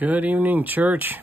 Good evening, church.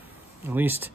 At least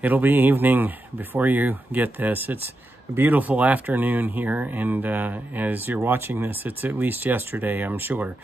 it'll be evening before you get this. It's a beautiful afternoon here, and uh, as you're watching this, it's at least yesterday, I'm sure.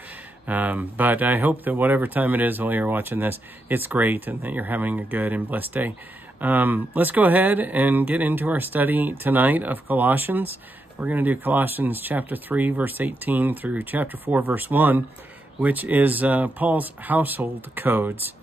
Um, but I hope that whatever time it is while you're watching this, it's great and that you're having a good and blessed day. Um, let's go ahead and get into our study tonight of Colossians. We're going to do Colossians chapter 3, verse 18 through chapter 4, verse 1, which is uh, Paul's household codes.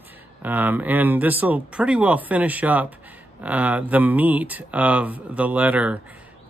Um, and this will pretty well finish up uh, the meat of the letter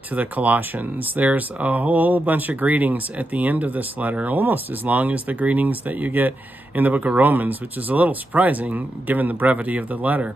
to the Colossians. There's a whole bunch of greetings at the end of this letter, almost as long as the greetings that you get in the book of Romans, which is a little surprising given the brevity of the letter.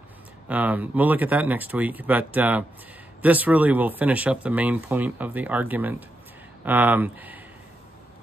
Um, we'll look at that next week, but uh, this really will finish up the main point of the argument. Um,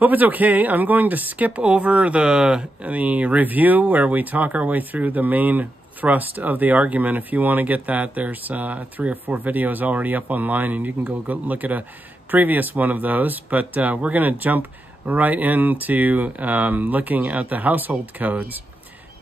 Hope it's okay. I'm going to skip over the the review where we talk our way through the main thrust of the argument. If you want to get that, there's uh, three or four videos already up online, and you can go, go look at a previous one of those. But uh, we're going to jump right into um, looking at the household codes,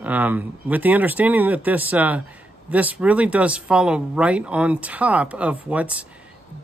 um, with the understanding that this uh, this really does follow right on top of what's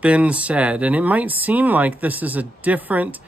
been said, and it might seem like this is a different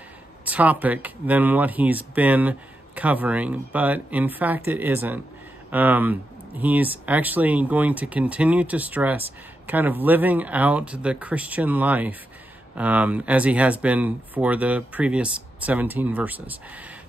topic than what he's been covering, but in fact, it isn't. Um, he's actually going to continue to stress kind of living out the Christian life um, as he has been for the previous 17 verses.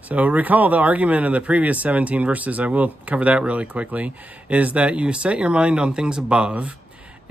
So recall the argument of the previous 17 verses, I will cover that really quickly, is that you set your mind on things above,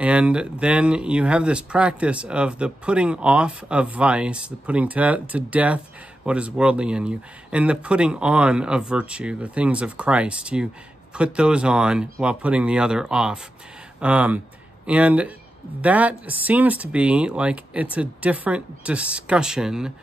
and then you have this practice of the putting off of vice, the putting to, to death what is worldly in you, and the putting on of virtue, the things of Christ. You put those on while putting the other off. Um, and that seems to be like it's a different discussion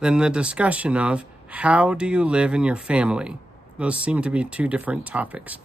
than the discussion of how do you live in your family. Those seem to be two different topics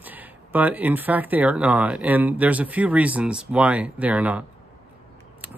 but in fact they are not. And there's a few reasons why they are not.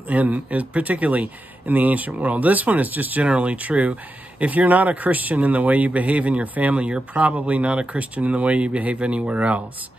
And particularly in the ancient world. This one is just generally true. If you're not a Christian in the way you behave in your family, you're probably not a Christian in the way you behave anywhere else.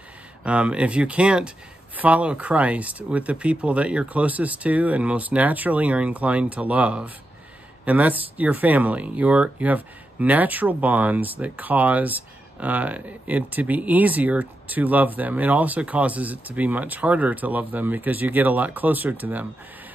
Um, if you can't follow Christ with the people that you're closest to and most naturally are inclined to love, and that's your family, you're, you have natural bonds that cause uh, it to be easier to love them. It also causes it to be much harder to love them because you get a lot closer to them.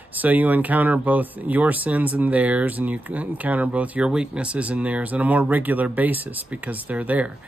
So you encounter both your sins and theirs, and you encounter both your weaknesses and theirs on a more regular basis because they're there.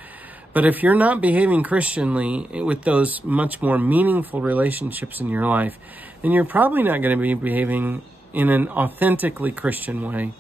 But if you're not behaving Christianly with those much more meaningful relationships in your life, then you're probably not going to be behaving in an authentically Christian way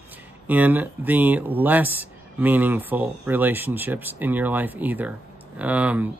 in the less meaningful relationships in your life either, um,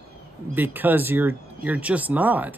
because you're you're just not.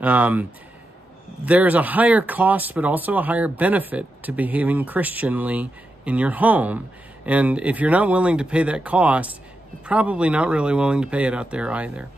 Um, there's a higher cost, but also a higher benefit to behaving Christianly in your home. And if you're not willing to pay that cost, you're probably not really willing to pay it out there either.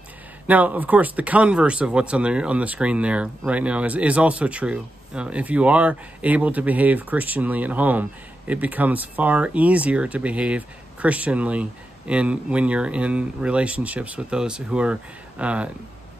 Now, of course, the converse of what's on the on the screen there right now is is also true. Uh, if you are able to behave Christianly at home, it becomes far easier to behave Christianly in when you're in relationships with those who are uh,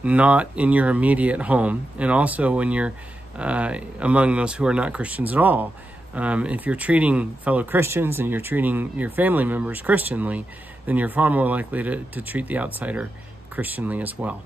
not in your immediate home, and also when you're uh, among those who are not Christians at all. Um, if you're treating fellow Christians and you're treating your family members Christianly, then you're far more likely to, to treat the outsider Christianly as well.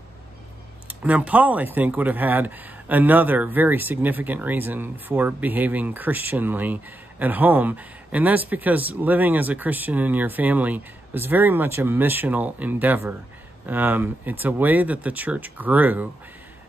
Now, Paul, I think, would have had another very significant reason for behaving Christianly at home, and that's because living as a Christian in your family was very much a missional endeavor. Um, it's a way that the church grew.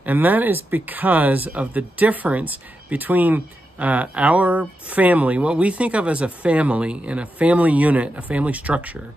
And that is because of the difference between uh, our family, what we think of as a family and a family unit, a family structure,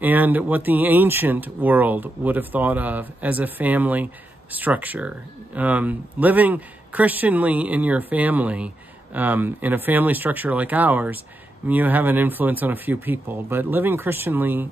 and what the ancient world would have thought of as a family structure. Um, living Christianly in your family, um, in a family structure like ours, you have an influence on a few people, but living Christianly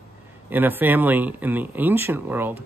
in a family in the ancient world,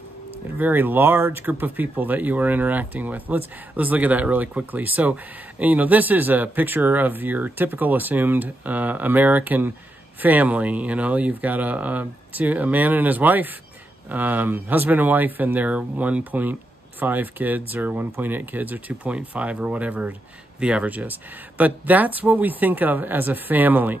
a very large group of people that you are interacting with. Let's let's look at that really quickly. So, you know, this is a picture of your typical assumed uh, American family. You know, you've got a, a, two, a man and his wife, um, husband and wife and their 1.5 kids or 1.8 kids or 2.5 or whatever the average is. But that's what we think of as a family.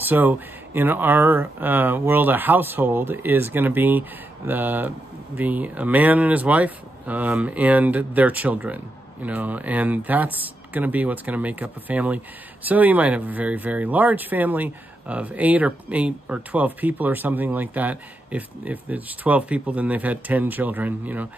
So in our uh, world, a household is going to be the the a man and his wife um, and their children, you know, and that's going to be what's going to make up a family. So you might have a very very large family of eight or eight or twelve people or something like that. If if there's twelve people, then they've had ten children, you know.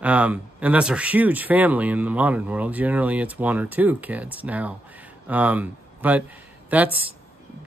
Um, and that's a huge family in the modern world. Generally, it's one or two kids now, um, but that's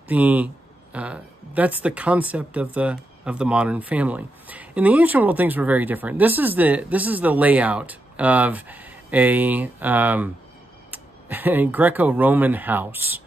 the uh, that's the concept of the of the modern family. In the ancient world, things were very different. This is the this is the layout of a um, a Greco-Roman house.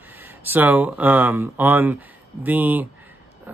So um, on the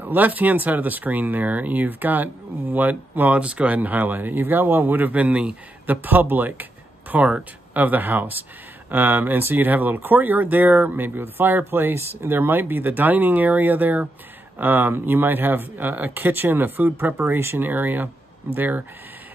left hand side of the screen there, you've got what well, I'll just go ahead and highlight it. You've got what would have been the the public part of the house. Um, and so you'd have a little courtyard there, maybe with a fireplace. There might be the dining area there. Um, you might have a, a, kitchen, a food preparation area there.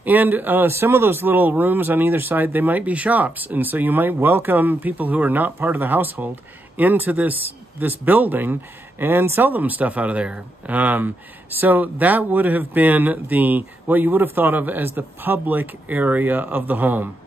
And uh, some of those little rooms on either side, they might be shops. And so you might welcome people who are not part of the household into this, this building and sell them stuff out of there. Um, so that would have been the, what you would have thought of as the public area of the home.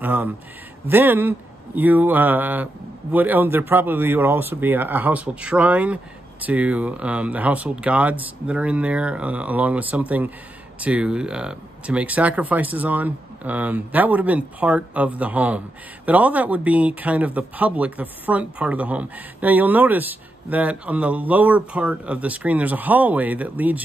Um, then you uh, would, oh, there probably would also be a, a household shrine to um, the household gods that are in there, uh, along with something to uh, to make sacrifices on. Um, that would have been part of the home. But all that would be kind of the public, the front part of the home. Now you'll notice that on the lower part of the screen, there's a hallway that leads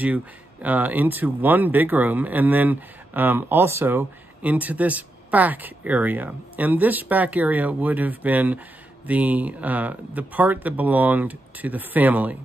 you uh, into one big room and then um, also into this back area. And this back area would have been the, uh, the part that belonged to the family.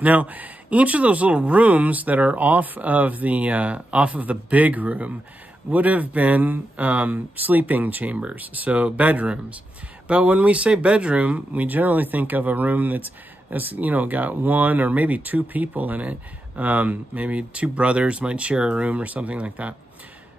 Now, each of those little rooms that are off of the, uh, off of the big room would have been um, sleeping chambers, so bedrooms. But when we say bedroom, we generally think of a room that's, that's you know, got one or maybe two people in it. Um, maybe two brothers might share a room or something like that.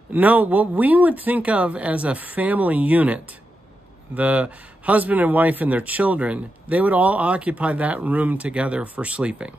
No, what we would think of as a family unit, the husband and wife and their children, they would all occupy that room together for sleeping.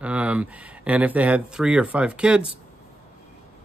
Um, and if they had three or five kids,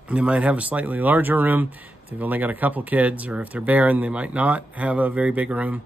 they might have a slightly larger room. They've only got a couple kids, or if they're barren, they might not have a very big room.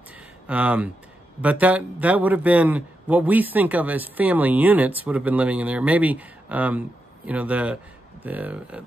Um, but that that would have been what we think of as family units would have been living in there. Maybe um, you know the the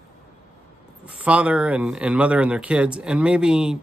father and, and mother and their kids, and maybe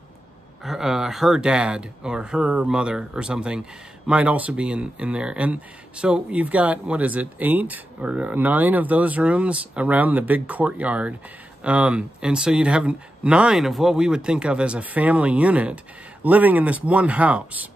her, uh, her dad or her mother or something might also be in, in there. And so you've got, what is it, eight or nine of those rooms around the big courtyard. Um, and so you'd have nine of what we would think of as a family unit living in this one house.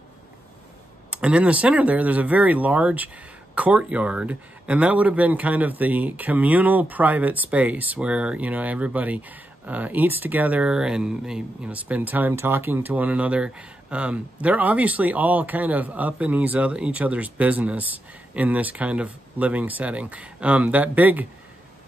And in the center there, there's a very large courtyard and that would have been kind of the communal private space where, you know, everybody uh, eats together and they, you know, spend time talking to one another. Um, they're obviously all kind of up in each, other, each other's business in this kind of living setting. Um, that big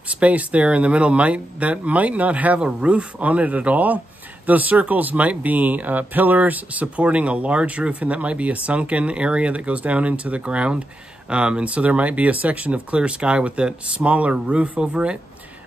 space there in the middle might that might not have a roof on it at all. Those circles might be uh, pillars supporting a large roof, and that might be a sunken area that goes down into the ground. Um, and so there might be a section of clear sky with that smaller roof over it.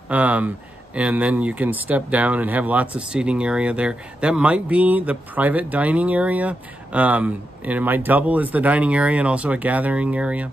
Um, and then you can step down and have lots of seating area there. That might be the private dining area. Um, and it might double as the dining area and also a gathering area.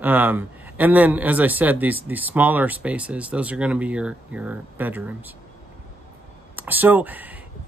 Um, and then, as I said, these, these smaller spaces, those are going to be your, your bedrooms. So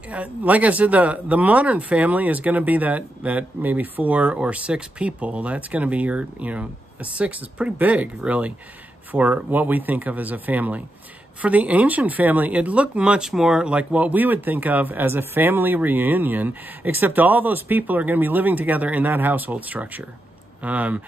uh, like I said, the the modern family is going to be that that maybe four or six people. That's going to be your you know a six is pretty big really for what we think of as a family. For the ancient family, it looked much more like what we would think of as a family reunion, except all those people are going to be living together in that household structure. Um,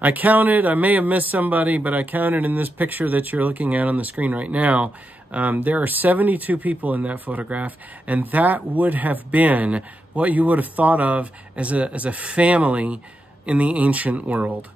I counted, I may have missed somebody, but I counted in this picture that you're looking at on the screen right now. Um, there are 72 people in that photograph, and that would have been what you would have thought of as a, as a family in the ancient world.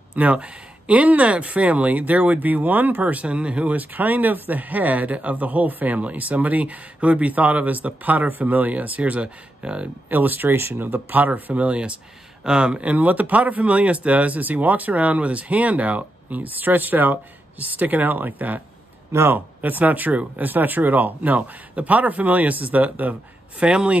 Now, in that family, there would be one person who was kind of the head of the whole family, somebody who would be thought of as the paterfamilias. Here's a uh, illustration of the paterfamilias. Um, and what the paterfamilias does is he walks around with his hand out, he's stretched out, just sticking out like that. No, that's not true. That's not true at all. No, the paterfamilias is the, the family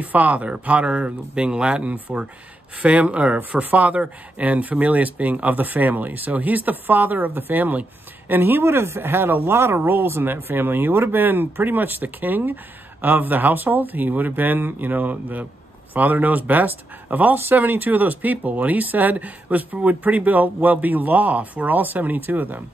father, pater being Latin for fam or for father and familias being of the family. So he's the father of the family. And he would have had a lot of roles in that family. He would have been pretty much the king of the household. He would have been, you know, the father knows best of all 72 of those people. What he said was would pretty well be law for all 72 of them.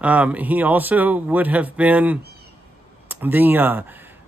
Um, he also would have been the uh,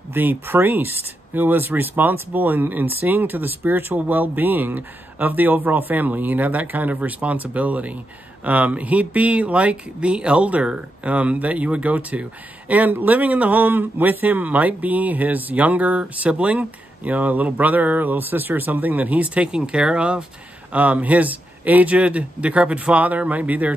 the priest who was responsible in, in seeing to the spiritual well-being of the overall family. He'd have that kind of responsibility. Um, he'd be like the elder um, that you would go to. And living in the home with him might be his younger sibling, you know, a little brother, a little sister, or something that he's taking care of. Um, his aged, decrepit father might be there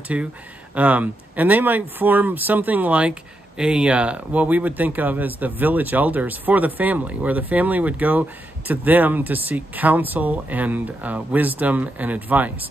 too. Um, and they might form something like a uh, what we would think of as the village elders for the family, where the family would go to them to seek counsel and uh, wisdom and advice.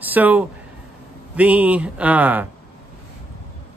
So the uh,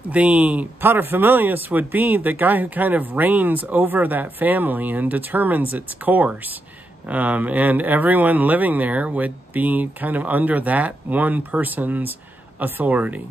the paterfamilias would be the guy who kind of reigns over that family and determines its course. Um, and everyone living there would be kind of under that one person's authority.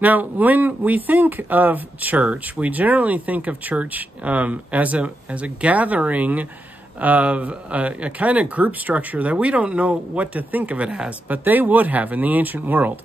Now, when we think of church, we generally think of church um, as a as a gathering of a, a, kind of group structure that we don't know what to think of it as, but they would have in the ancient world.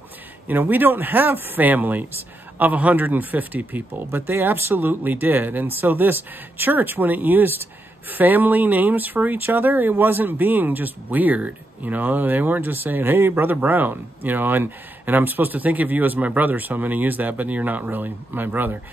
You know, we don't have families of 150 people, but they absolutely did. And so this church, when it used family names for each other, it wasn't being just weird. You know, they weren't just saying, hey, Brother Brown, you know, and, and I'm supposed to think of you as my brother, so I'm going to use that, but you're not really my brother.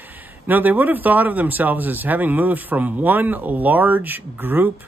No, they would have thought of themselves as having moved from one large group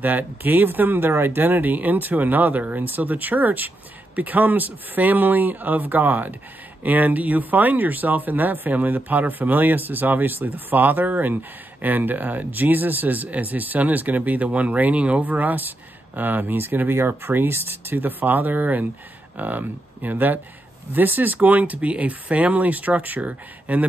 that gave them their identity into another. And so the church becomes family of God. And you find yourself in that family. The paterfamilias is obviously the father, and and uh, Jesus, as, as his son, is going to be the one reigning over us. Um, he's going to be our priest to the Father, and um, you know that this is going to be a family structure, and the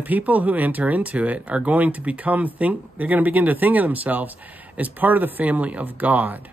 people who enter into it are going to become think they're going to begin to think of themselves as part of the family of God.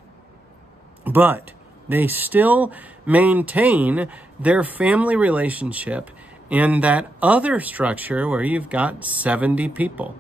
But they still maintain their family relationship in that other structure where you've got 70 people.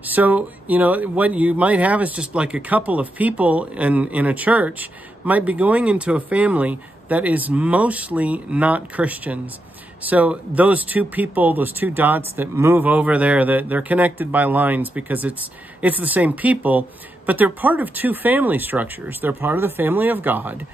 So, you know, what you might have is just like a couple of people in, in a church might be going into a family that is mostly not Christians. So those two people, those two dots that move over there, that they're connected by lines because it's it's the same people, but they're part of two family structures. They're part of the family of God.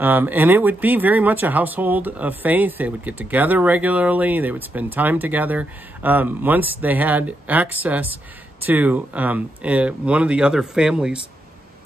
Um, and it would be very much a household of faith. They would get together regularly. They would spend time together. Um, once they had access to um, uh, one of the other families'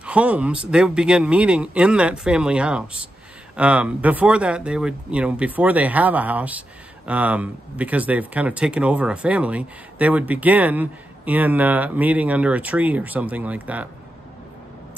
homes, they would begin meeting in that family house. Um, before that, they would, you know, before they have a house, um, because they've kind of taken over a family, they would begin in uh, meeting under a tree or something like that.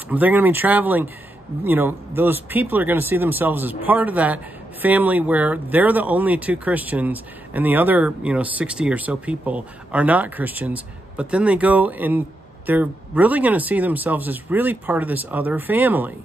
They're going to be traveling, you know, those people are going to see themselves as part of that family where they're the only two Christians and the other, you know, 60 or so people are not Christians. But then they go and they're really going to see themselves as really part of this other family.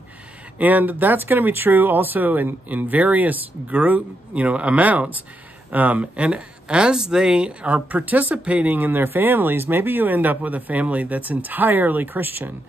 And that's going to be true also in, in various group, you know, amounts. Um, and as they are participating in their families, maybe you end up with a family that's entirely Christian.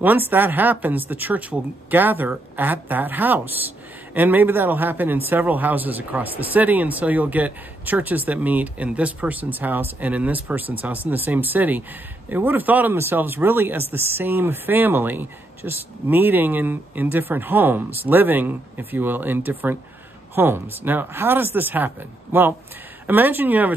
Once that happens, the church will gather at that house. And maybe that'll happen in several houses across the city. And so you'll get churches that meet in this person's house and in this person's house in the same city. They would have thought of themselves really as the same family, just meeting in, in different homes, living, if you will, in different homes. Now, how does this happen? Well, imagine you have a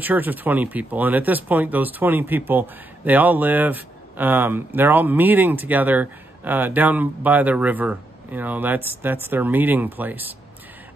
church of 20 people, and at this point, those 20 people, they all live, um, they're all meeting together uh, down by the river. You know, that's, that's their meeting place.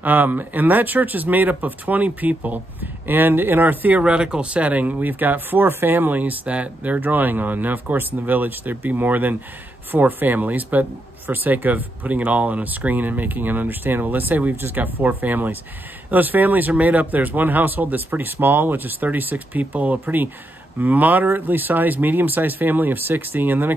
Um, and that church is made up of 20 people. And in our theoretical setting, we've got four families that they're drawing on. Now, of course, in the village, there'd be more than four families, but for sake of putting it all on a screen and making it understandable, let's say we've just got four families. Those families are made up, there's one household that's pretty small, which is 36 people, a pretty moderately sized, medium sized family of 60, and then a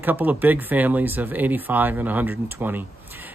couple of big families of 85 and 120.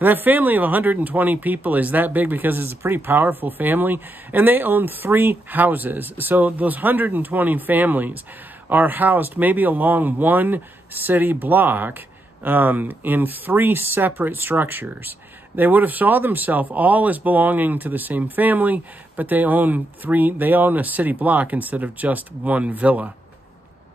And that family of 120 people is that big because it's a pretty powerful family, and they own three houses. So those 120 families are housed maybe along one city block um, in three separate structures. They would have saw themselves all as belonging to the same family, but they own three. They own a city block instead of just one villa.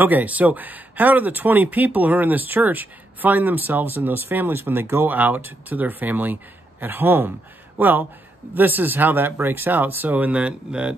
Okay, so how do the 20 people who are in this church find themselves in those families when they go out to their family at home? Well, this is how that breaks out. So in that, that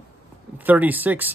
36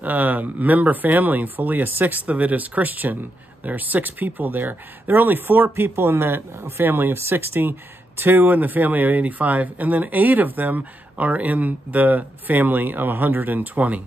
uh, member family, fully a sixth of it is Christian. There are six people there. There are only four people in that family of 60, two in the family of 85, and then eight of them are in the family of 120.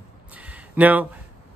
Now,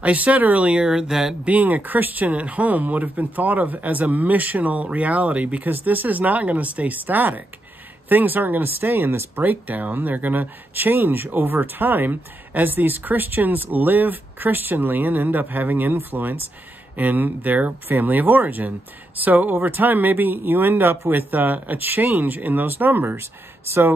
I said earlier that being a Christian at home would have been thought of as a missional reality because this is not going to stay static. Things aren't going to stay in this breakdown. They're going to change over time as these Christians live Christianly and end up having influence in their family of origin. So over time, maybe you end up with uh, a change in those numbers. So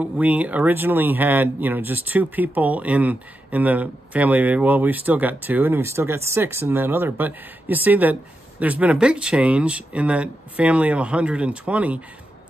we originally had, you know, just two people in in the family. Well, we've still got two, and we've still got six in that other. But you see that there's been a big change in that family of 120.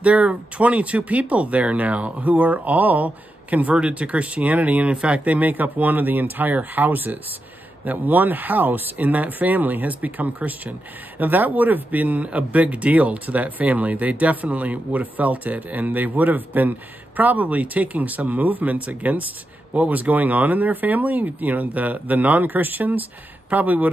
There are 22 people there now who are all converted to Christianity, and in fact, they make up one of the entire houses. That one house in that family has become Christian. Now, that would have been a big deal to that family. They definitely would have felt it, and they would have been probably taking some movements against what was going on in their family, you know, the, the non-Christians probably would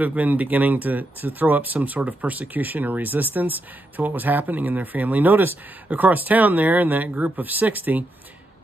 have been beginning to, to throw up some sort of persecution or resistance to what was happening in their family. Notice across town there in that group of 60,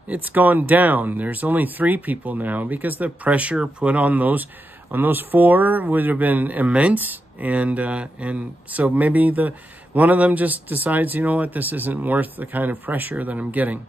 it's gone down. There's only three people now because the pressure put on those on those four would have been immense. And uh, and so maybe the one of them just decides, you know what, this isn't worth the kind of pressure that I'm getting.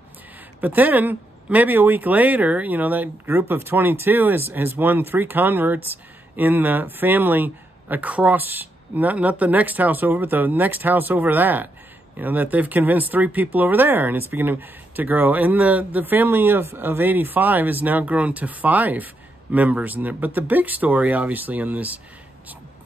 But then maybe a week later, you know, that group of 22 has, has won three converts in the family across, not, not the next house over, but the next house over that. You know, that they've convinced three people over there and it's beginning to grow. And the, the family of, of 85 has now grown to five members in there. But the big story, obviously, on this,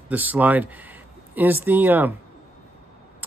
this slide is the, uh,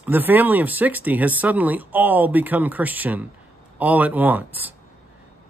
the family of 60 has suddenly all become Christian all at once.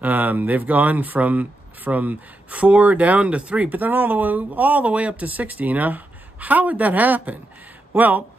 Um, they've gone from from four down to three, but then all the way all the way up to sixty. Now, how would that happen? Well,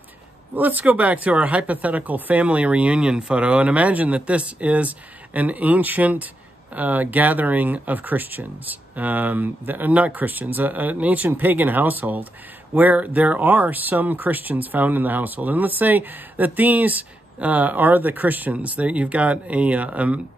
let's go back to our hypothetical family reunion photo and imagine that this is an ancient uh, gathering of Christians, um, not Christians, uh, an ancient pagan household where there are some Christians found in the household. And let's say that these uh, are the Christians. That you've got a, uh, um,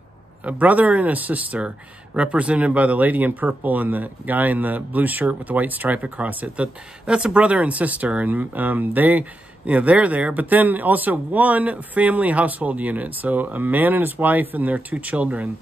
a brother and a sister represented by the lady in purple and the guy in the blue shirt with the white stripe across it. That that's a brother and sister, and um, they you know they're there. But then also one family household unit, so a man and his wife and their two children,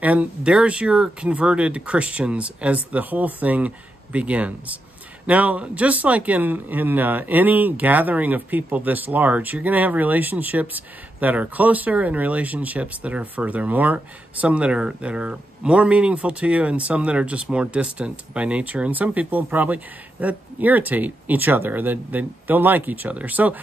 and there's your converted Christians as the whole thing begins. Now, just like in, in uh, any gathering of people this large, you're going to have relationships that are closer and relationships that are further more some that are that are more meaningful to you and some that are just more distant by nature. And some people probably that irritate each other that they don't like each other. So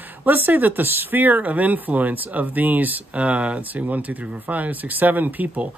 let's say that the sphere of influence of these uh, let's see one two three four five six seven people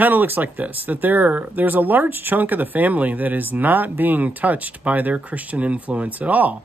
kind of looks like this that there there's a large chunk of the family that is not being touched by their Christian influence at all.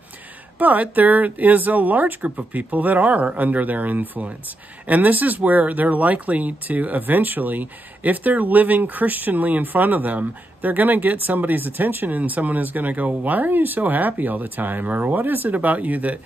But there is a large group of people that are under their influence. And this is where they're likely to eventually, if they're living Christianly in front of them, they're going to get somebody's attention and someone is going to go, Why are you so happy all the time? Or what is it about you that,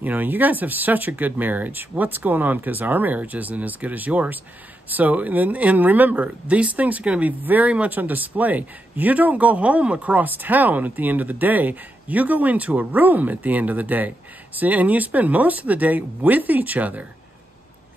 you know, you guys have such a good marriage. What's going on? Because our marriage isn't as good as yours. So, and, and remember, these things are going to be very much on display. You don't go home across town at the end of the day. You go into a room at the end of the day. See, and you spend most of the day with each other.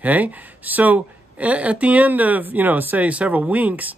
Okay? So, at the end of, you know, say several weeks,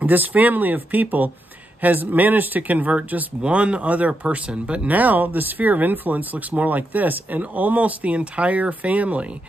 this family of people has managed to convert just one other person. But now the sphere of influence looks more like this, and almost the entire family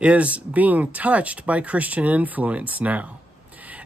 is being touched by Christian influence now.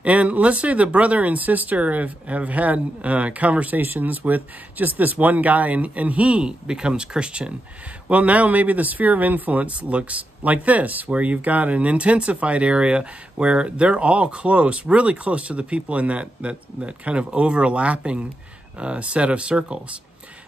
And let's say the brother and sister have, have had uh, conversations with just this one guy and, and he becomes Christian. Well, now maybe the sphere of influence looks like this, where you've got an intensified area where they're all close, really close to the people in that, that, that kind of overlapping uh, set of circles.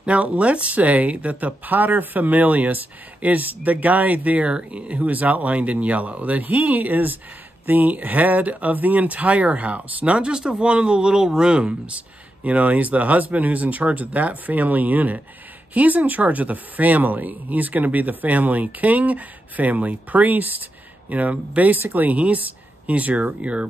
Now, let's say that the Potter paterfamilias is the guy there who is outlined in yellow, that he is the head of the entire house, not just of one of the little rooms. You know, he's the husband who's in charge of that family unit. He's in charge of the family. He's going to be the family king, family priest. You know, basically he's he's your your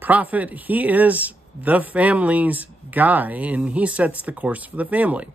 prophet. He is the family's guy and he sets the course for the family.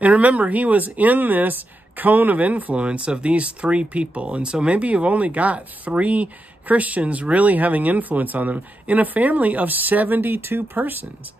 And remember, he was in this cone of influence of these three people. And so maybe you've only got three Christians really having influence on them in a family of 72 persons.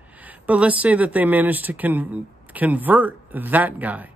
But let's say that they managed to con- convert that guy.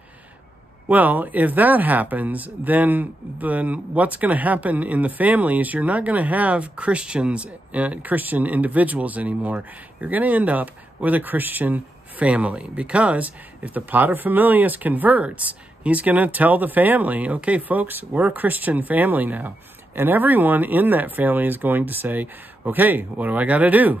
Well, if that happens, then then what's going to happen in the family is you're not going to have Christians, uh, Christian individuals anymore. You're going to end up with a Christian family because if the paterfamilias converts, he's going to tell the family, "Okay, folks, we're a Christian family now." And everyone in that family is going to say, okay, what do I got to do?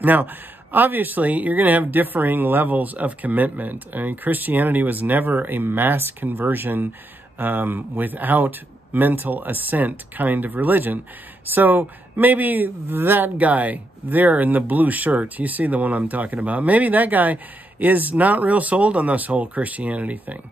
Now, obviously, you're going to have differing levels of commitment. I mean, Christianity was never a mass conversion um, without mental assent kind of religion. So maybe that guy there in the blue shirt, you see the one I'm talking about, maybe that guy is not real sold on this whole Christianity thing.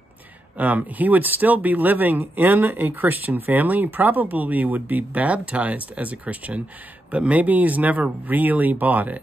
Um, he would still be living in a Christian family. He probably would be baptized as a Christian, but maybe he's never really bought it.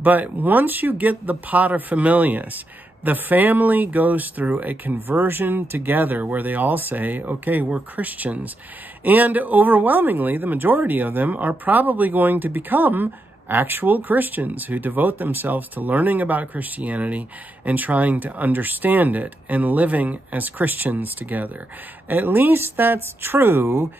But once you get the paterfamilias, the family goes through a conversion together where they all say, okay, we're Christians. And overwhelmingly, the majority of them are probably going to become actual Christians who devote themselves to learning about Christianity and trying to understand it and living as Christians together. At least that's true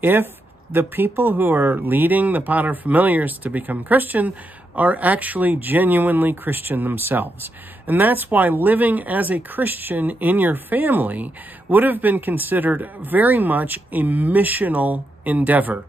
if the people who are leading the paterfamilias to become Christian are actually genuinely Christian themselves. And that's why living as a Christian in your family would have been considered very much a missional endeavor.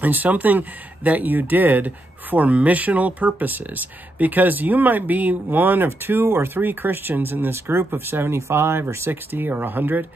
And something that you did for missional purposes. Because you might be one of two or three Christians in this group of 75 or 60 or 100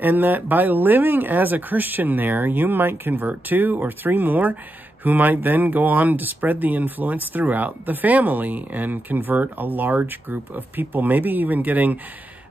and that by living as a Christian there you might convert two or three more who might then go on to spread the influence throughout the family and convert a large group of people maybe even getting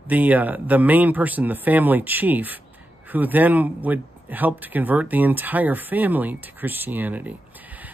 the uh, the main person the family chief who then would help to convert the entire family to Christianity.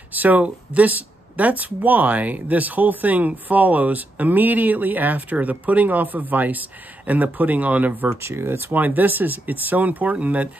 So this that's why this whole thing follows immediately after the putting off of vice and the putting on of virtue. That's why this is it's so important that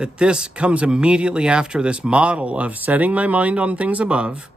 that this comes immediately after this model of setting my mind on things above,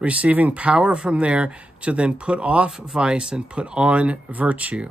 receiving power from there to then put off vice and put on virtue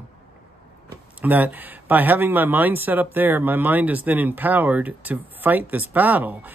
that by having my mind set up there, my mind is then empowered to fight this battle.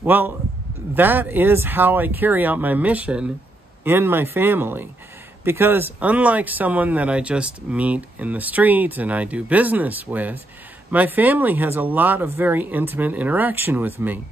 Well, that is how I carry out my mission in my family. Because unlike someone that I just meet in the street and I do business with, my family has a lot of very intimate interaction with me.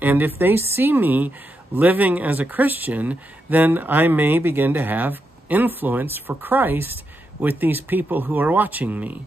And if they see me living as a Christian, then I may begin to have influence for Christ with these people who are watching me.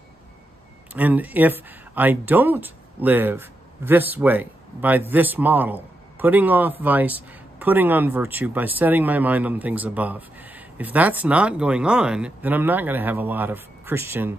And if I don't live this way, by this model, putting off vice, putting on virtue, by setting my mind on things above, if that's not going on, then I'm not going to have a lot of Christian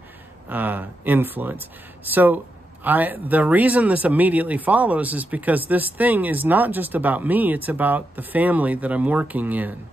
uh, influence. So I the reason this immediately follows is because this thing is not just about me, it's about the family that I'm working in.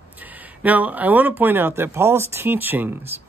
Now, I want to point out that Paul's teachings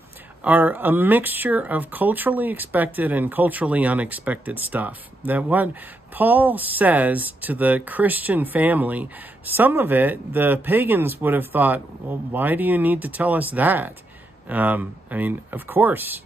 are a mixture of culturally expected and culturally unexpected stuff. That what Paul says to the Christian family, some of it the pagans would have thought, well, why do you need to tell us that? Um, I mean, of course,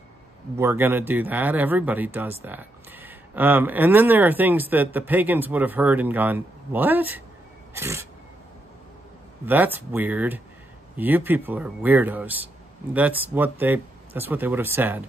we're going to do that. Everybody does that. Um, and then there are things that the pagans would have heard and gone, what? That's weird. You people are weirdos. That's what they that's what they would have said.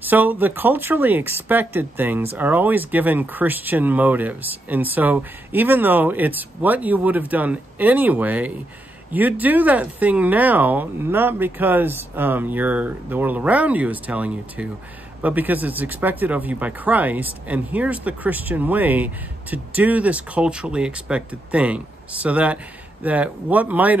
So the culturally expected things are always given Christian motives. And so even though it's what you would have done anyway, you do that thing now not because um, you're, the world around you is telling you to, but because it's expected of you by Christ. And here's the Christian way to do this culturally expected thing so that that what might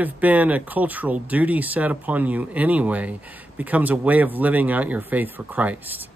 have been a cultural duty set upon you anyway becomes a way of living out your faith for Christ.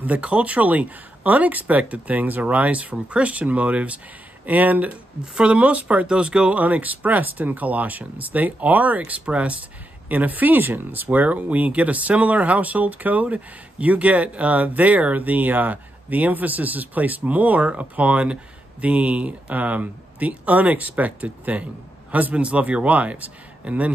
The culturally unexpected things arise from Christian motives, and for the most part, those go unexpressed in Colossians. They are expressed in Ephesians, where we get a similar household code. You get uh, there the uh, the emphasis is placed more upon the um, the unexpected thing. Husbands love your wives, and then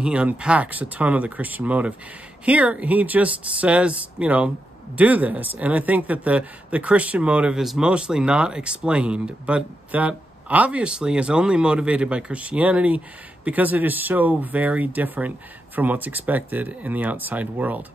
he unpacks a ton of the Christian motive. Here he just says, you know, do this, and I think that the the Christian motive is mostly not explained, but that obviously is only motivated by Christianity because it is so very different from what's expected in the outside world.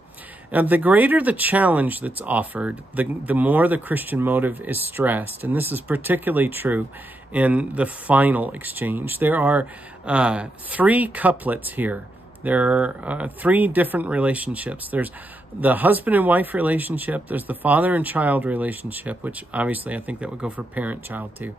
And the greater the challenge that's offered, the, the more the Christian motive is stressed. And this is particularly true in the final exchange. There are uh, three couplets here. There are uh, three different relationships. There's the husband and wife relationship, there's the father and child relationship, which obviously I think that would go for parent child too.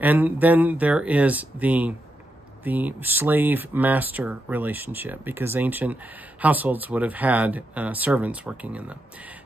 And then there is the the slave master relationship because ancient households would have had uh, servants working in them.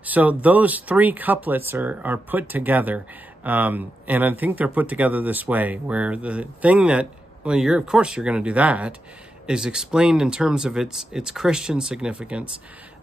So those three couplets are, are put together. Um, and I think they're put together this way where the thing that, well, you're, of course you're going to do that is explained in terms of its, its Christian significance.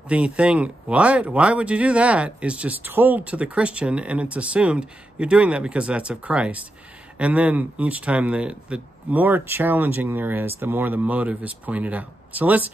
The thing, what? Why would you do that? Is just told to the Christian and it's assumed you're doing that because that's of Christ. And then each time the, the more challenging there is, the more the motive is pointed out. So let's,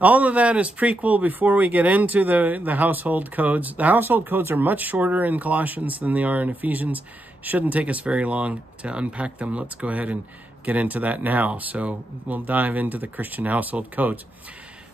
all of that is prequel before we get into the, the household codes. The household codes are much shorter in Colossians than they are in Ephesians. Shouldn't take us very long to unpack them. Let's go ahead and get into that now. So we'll dive into the Christian household codes.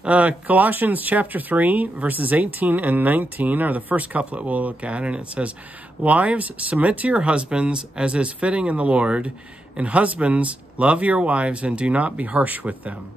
Uh, Colossians chapter 3, verses 18 and 19 are the first couplet we'll look at, and it says, Wives, submit to your husbands as is fitting in the Lord, and husbands, love your wives and do not be harsh with them.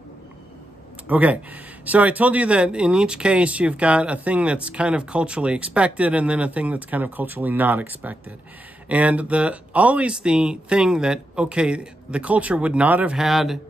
Okay, so I told you that in each case you've got a thing that's kind of culturally expected and then a thing that's kind of culturally not expected. And the always the thing that okay, the culture would not have had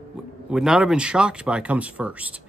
would not have been shocked by comes first.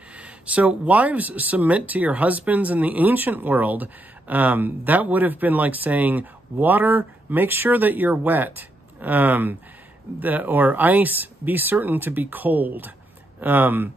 So wives submit to your husbands in the ancient world. Um, that would have been like saying, water, make sure that you're wet. Um, the, or ice, be certain to be cold. Um,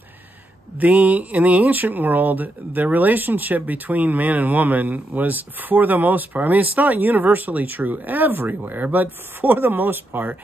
the in the ancient world, the relationship between man and woman was, for the most part, I mean, it's not universally true everywhere, but for the most part,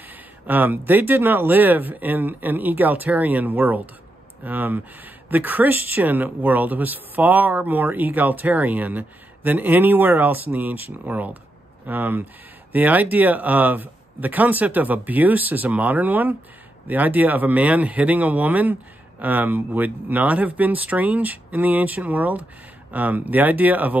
um, they did not live in an egalitarian world. Um, the Christian world was far more egalitarian than anywhere else in the ancient world. Um, the idea of the concept of abuse is a modern one. The idea of a man hitting a woman um, would not have been strange in the ancient world. Um, the idea of a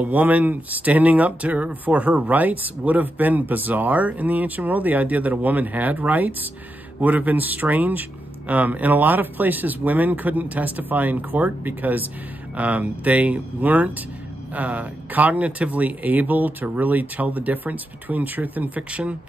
woman standing up to, for her rights would have been bizarre in the ancient world. The idea that a woman had rights would have been strange. Um, in a lot of places, women couldn't testify in court because um, they weren't uh, cognitively able to really tell the difference between truth and fiction.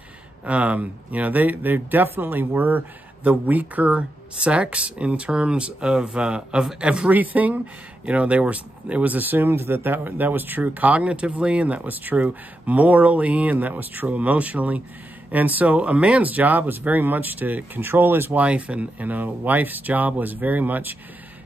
Um, you know, they, they definitely were the weaker sex in terms of uh, of everything. You know, they were it was assumed that, that that was true cognitively and that was true morally and that was true emotionally. And so a man's job was very much to control his wife and, and a wife's job was very much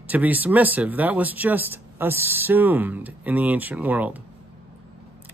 to be submissive. That was just assumed in the ancient world.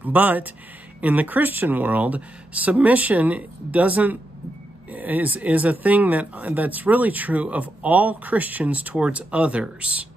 But in the Christian world, submission doesn't is is a thing that that's really true of all Christians towards others.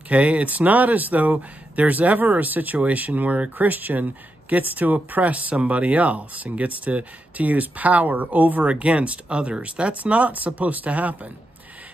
Okay, it's not as though there's ever a situation where a Christian gets to oppress somebody else and gets to, to use power over against others. That's not supposed to happen.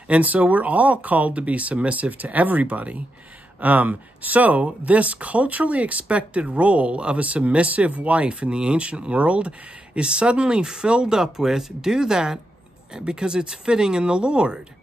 And so we're all called to be submissive to everybody. Um, so this culturally expected role of a submissive wife in the ancient world is suddenly filled up with do that because it's fitting in the Lord.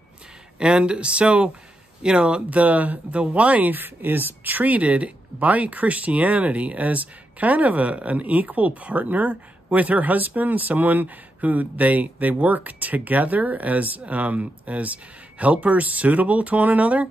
And so, you know, the the wife is treated by Christianity as kind of a, an equal partner with her husband, someone who they they work together as um, as helpers suitable to one another.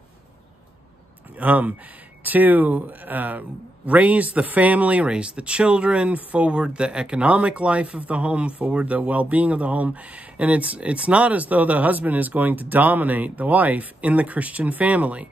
Um, to uh, raise the family, raise the children, forward the economic life of the home, forward the well-being of the home. And it's it's not as though the husband is going to dominate the wife in the Christian family.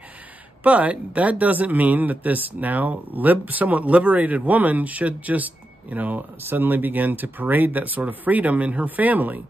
But that doesn't mean that this now lib- somewhat liberated woman should just, you know, suddenly begin to parade that sort of freedom in her family.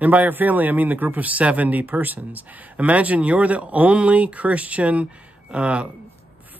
And by her family, I mean the group of 70 persons. Imagine you're the only Christian uh,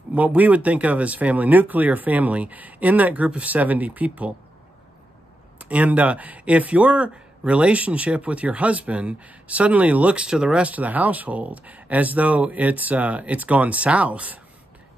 what we would think of as family, nuclear family, in that group of 70 people. And uh, if your relationship with your husband suddenly looks to the rest of the household as though it's uh, it's gone south,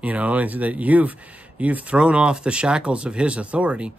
you know, that you've you've thrown off the shackles of his authority,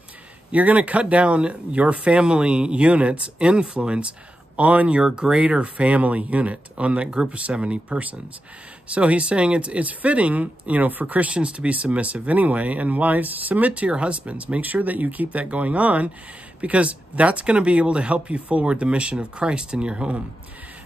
you're going to cut down your family unit's influence on your greater family unit, on that group of 70 persons. So he's saying it's it's fitting, you know, for Christians to be submissive anyway, and wives submit to your husbands. Make sure that you keep that going on because that's going to be able to help you forward the mission of Christ in your home.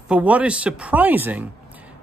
But what is surprising,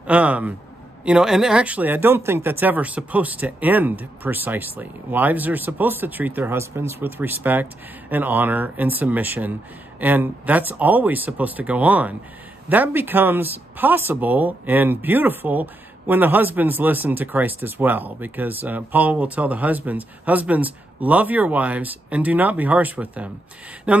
um, you know, and actually, I don't think that's ever supposed to end precisely. Wives are supposed to treat their husbands with respect and honor and submission, and that's always supposed to go on. That becomes possible and beautiful when the husbands listen to Christ as well, because uh, Paul will tell the husbands, husbands, love your wives and do not be harsh with them. Now, in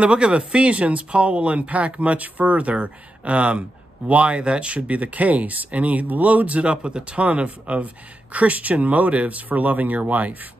the book of Ephesians, Paul will unpack much further um, why that should be the case, and he loads it up with a ton of, of Christian motives for loving your wife.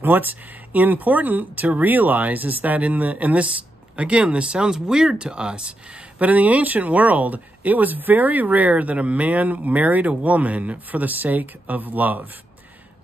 What's important to realize is that in the, and this, again, this sounds weird to us, but in the ancient world, it was very rare that a man married a woman for the sake of love.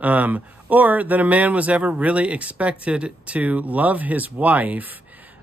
Um, or that a man was ever really expected to love his wife,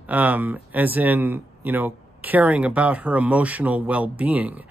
um, as in, you know, caring about her emotional well being.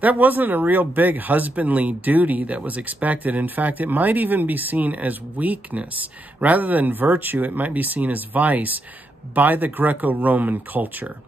That wasn't a real big husbandly duty that was expected. In fact, it might even be seen as weakness. Rather than virtue, it might be seen as vice by the Greco Roman culture.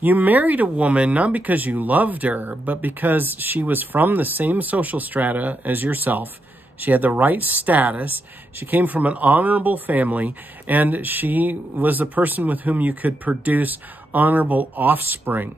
You married a woman not because you loved her, but because she was from the same social strata as yourself. She had the right status. She came from an honorable family, and she was the person with whom you could produce honorable offspring.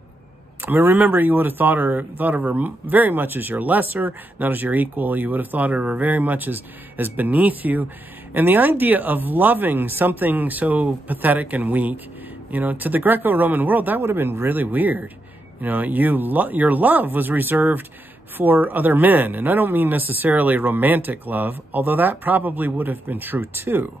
Mean, remember, you would have thought her thought of her very much as your lesser, not as your equal. You would have thought of her very much as as beneath you. And the idea of loving something so pathetic and weak you know, to the Greco-Roman world, that would have been really weird. You know, you lo- your love was reserved for other men. And I don't mean necessarily romantic love, although that probably would have been true too.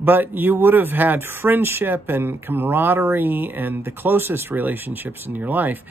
But you would have had friendship and camaraderie and the closest relationships in your life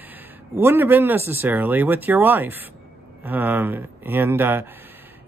wouldn't have been necessarily with your wife. Um, and, uh,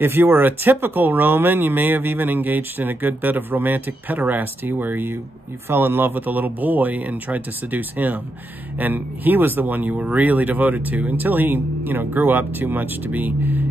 if you were a typical Roman, you may have even engaged in a good bit of romantic pederasty where you, you fell in love with a little boy and tried to seduce him. And he was the one you were really devoted to until he, you know, grew up too much to be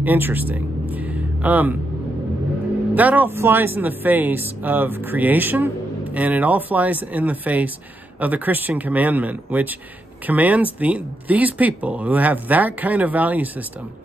interesting. Um, that all flies in the face of creation and it all flies in the face of the Christian commandment, which commands the, these people who have that kind of value system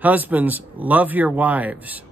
husbands, love your wives.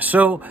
So,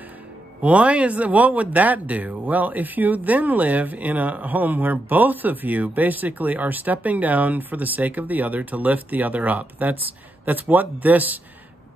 why is that? What would that do? Well, if you then live in a home where both of you basically are stepping down for the sake of the other to lift the other up, that's that's what this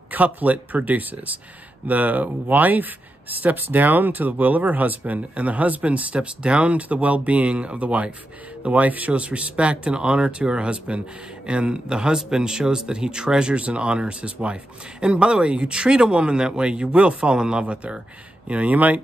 couplet produces. The wife steps down to the will of her husband, and the husband steps down to the well being of the wife. The wife shows respect and honor to her husband, and the husband shows that he treasures and honors his wife. And by the way, you treat a woman that way, you will fall in love with her. You know, you might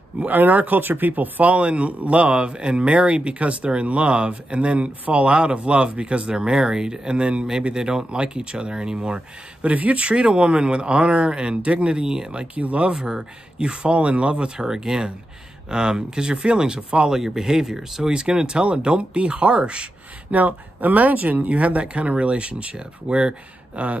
in our culture, people fall in love and marry because they're in love, and then fall out of love because they're married, and then maybe they don't like each other anymore. But if you treat a woman with honor and dignity, like you love her, you fall in love with her again. Because um, your feelings will follow your behavior. So he's going to tell him, don't be harsh. Now, imagine you have that kind of relationship where uh,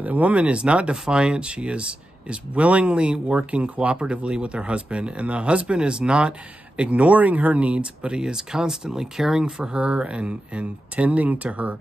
the woman is not defiant, she is is willingly working cooperatively with her husband, and the husband is not ignoring her needs, but he is constantly caring for her and, and tending to her.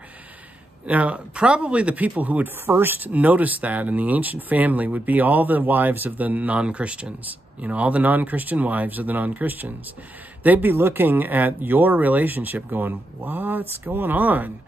Now, probably the people who would first notice that in the ancient family would be all the wives of the non Christians. You know, all the non Christian wives of the non Christians. They'd be looking at your relationship going, What's going on?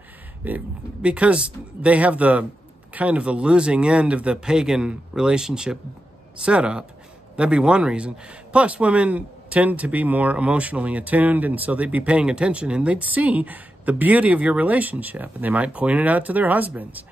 Because they have the kind of the losing end of the pagan relationship setup. That'd be one reason. Plus, women tend to be more emotionally attuned, and so they'd be paying attention and they'd see the beauty of your relationship, and they might point it out to their husbands.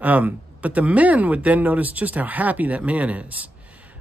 Um, but the men would then notice just how happy that man is.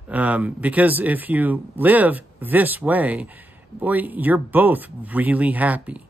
Um, because if you live this way, boy, you're both really happy.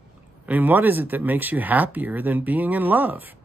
I mean, what is it that makes you happier than being in love?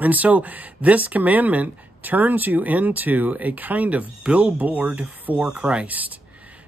And so this commandment turns you into a kind of billboard for Christ.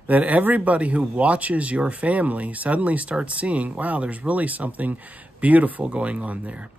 That everybody who watches your family suddenly starts seeing, wow, there's really something beautiful going on there.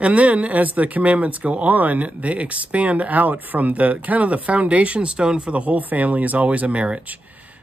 And then as the commandments go on, they expand out from the kind of the foundation stone for the whole family is always a marriage.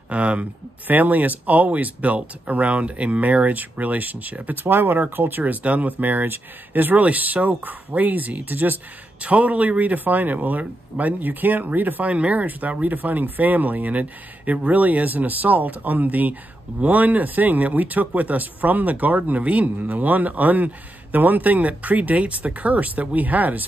Um, family is always built around a marriage relationship. It's why what our culture has done with marriage is really so crazy to just totally redefine it. Well, you can't redefine marriage without redefining family. And it, it really is an assault on the one thing that we took with us from the Garden of Eden, the one un, the one thing that predates the curse that we had is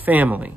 family.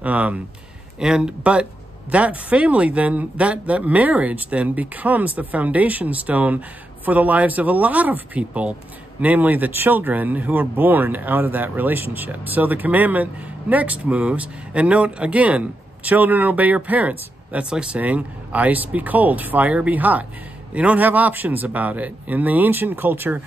Um, and, but that family then, that, that marriage then becomes the foundation stone for the lives of a lot of people, namely the children who are born out of that relationship. So the commandment next moves, and note again, children obey your parents. That's like saying, ice be cold, fire be hot. You don't have options about it. In the ancient culture,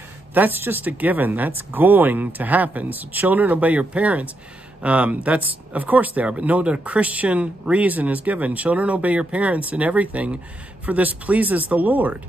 that's just a given. That's going to happen. So children obey your parents. Um, that's, of course, they are, but no, the Christian reason is given. Children, obey your parents in everything, for this pleases the Lord.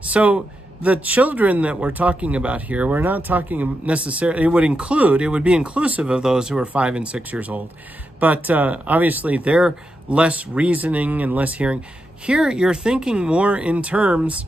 So, the children that we're talking about here, we're not talking necessarily, it would include, it would be inclusive of those who are five and six years old. But uh, obviously, they're less reasoning and less hearing. Here, you're thinking more in terms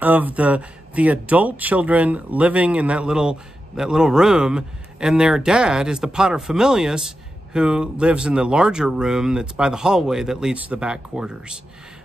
of the the adult children living in that little that little room and their dad is the paterfamilias who lives in the larger room that's by the hallway that leads to the back quarters.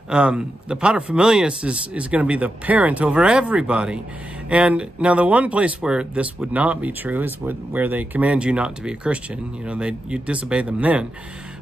Um, the paterfamilias is, is going to be the parent over everybody. And now the one place where this would not be true is where they command you not to be a Christian. You know, they you disobey them then.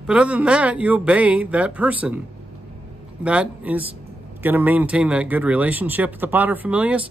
But other than that, you obey that person. That is going to maintain that good relationship with the paterfamilias,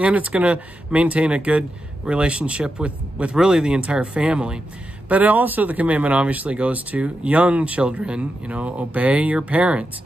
and it's going to maintain a good relationship with, with really the entire family. But also the commandment obviously goes to young children, you know, obey your parents.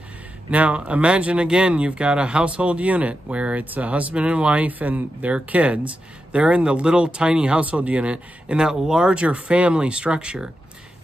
Now, imagine again, you've got a household unit where it's a husband and wife and their kids. They're in the little tiny household unit in that larger family structure.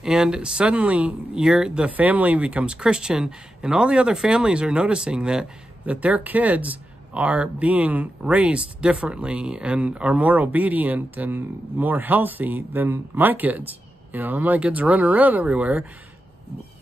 And suddenly you're, the family becomes Christian and all the other families are noticing that, that their kids are being raised differently and are more obedient and more healthy than my kids. You know, my kids running around everywhere.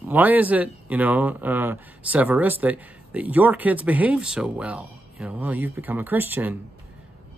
Why is it, you know, uh, Severus, that, that your kids behave so well? You know, well, you've become a Christian.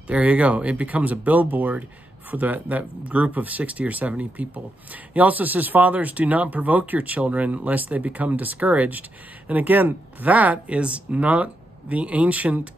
There you go. It becomes a billboard for the, that group of 60 or 70 people. He also says, Fathers, do not provoke your children lest they become discouraged. And again, that is not the ancient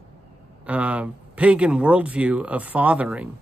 uh, pagan worldview of fathering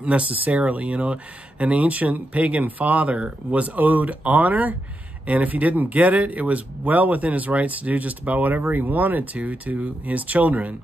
necessarily. You know, an ancient pagan father was owed honor. And if he didn't get it, it was well within his rights to do just about whatever he wanted to to his children.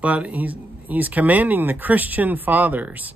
But he's he's commanding the Christian fathers,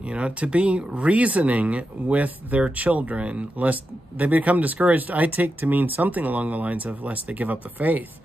you know, to be reasoning with their children lest they become discouraged. I take to mean something along the lines of lest they give up the faith,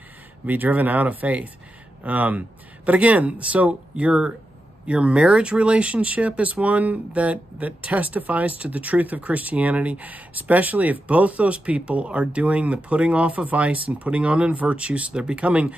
be driven out of faith. Um, but again, so your your marriage relationship is one that that testifies to the truth of Christianity, especially if both those people are doing the putting off of vice and putting on in virtue, so they're becoming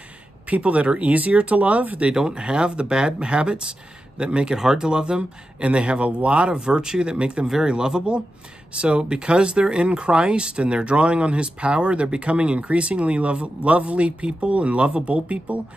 people that are easier to love. They don't have the bad habits that make it hard to love them, and they have a lot of virtue that make them very lovable. So, because they're in Christ and they're drawing on His power, they're becoming increasingly lov- lovely people and lovable people.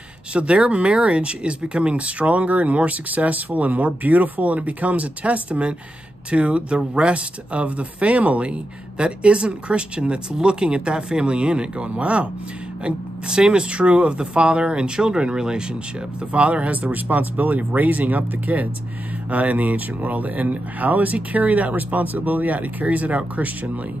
So their marriage is becoming stronger and more successful and more beautiful, and it becomes a testament to the rest of the family that isn't Christian that's looking at that family unit going, wow. And same is true of the father and children relationship. The father has the responsibility of raising up the kids uh, in the ancient world. And how does he carry that responsibility out? He carries it out Christianly,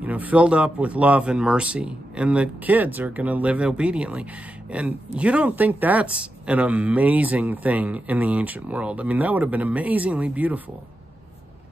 you know, filled up with love and mercy. And the kids are going to live obediently. And you don't think that's an amazing thing in the ancient world. I mean, that would have been amazingly beautiful.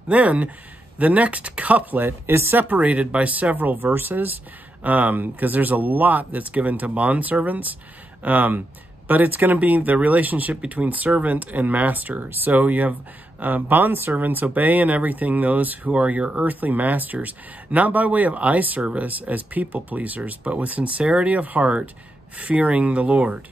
Then the next couplet is separated by several verses because um, there's a lot that's given to bondservants. Um, but it's going to be the relationship between servant and master. So you have uh, bond servants obey in everything those who are your earthly masters, not by way of eye service as people pleasers, but with sincerity of heart fearing the Lord.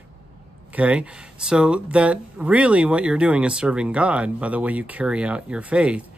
Okay? So that really what you're doing is serving God by the way you carry out your faith.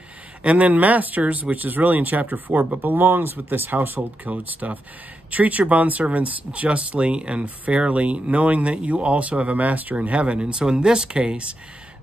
And then masters, which is really in chapter 4, but belongs with this household code stuff. Treat your bondservants justly and fairly, knowing that you also have a master in heaven. And so in this case,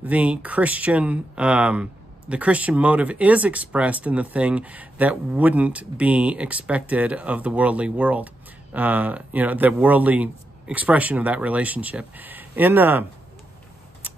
the Christian um, the Christian motive is expressed in the thing that wouldn't be expected of the worldly world. Uh, you know, the worldly expression of that relationship. In uh,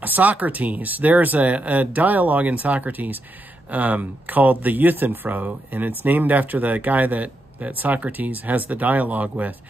Socrates, there's a, a, dialogue in Socrates um, called the Euthyphro, and it's named after the guy that, that Socrates has the dialogue with.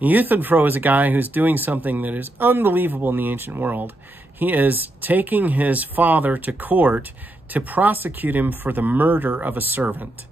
And is a guy who's doing something that is unbelievable in the ancient world. He is taking his father to court to prosecute him for the murder of a servant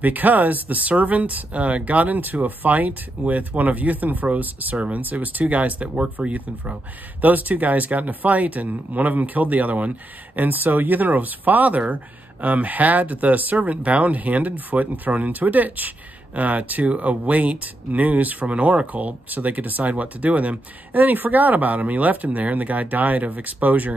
because the servant uh, got into a fight with one of Euthyphro's servants. It was two guys that worked for Euthyphro. Those two guys got in a fight, and one of them killed the other one. And so Euthyphro's father um, had the servant bound hand and foot and thrown into a ditch. Uh, to await news from an oracle so they could decide what to do with him. And then he forgot about him. He left him there, and the guy died of exposure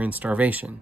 and starvation.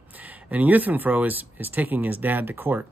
And Euthyphro is, is taking his dad to court.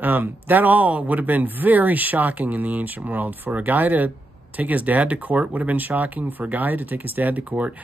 Um, that all would have been very shocking in the ancient world. For a guy to take his dad to court would have been shocking. For a guy to take his dad to court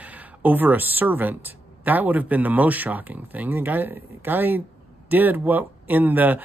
over a servant, that would have been the most shocking thing. The guy, guy did what in the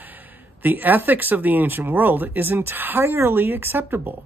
the ethics of the ancient world is entirely acceptable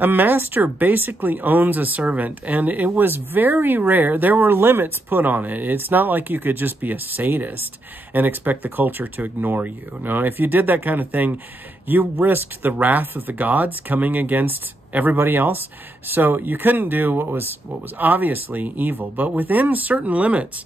a master basically owns a servant, and it was very rare. There were limits put on it. It's not like you could just be a sadist and expect the culture to ignore you. No, if you did that kind of thing, you risked the wrath of the gods coming against everybody else. So you couldn't do what was what was obviously evil, but within certain limits.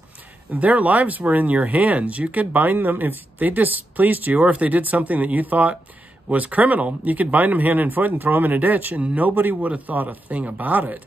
Their lives were in your hands. You could bind them if they displeased you or if they did something that you thought was criminal, you could bind him hand and foot and throw him in a ditch, and nobody would have thought a thing about it.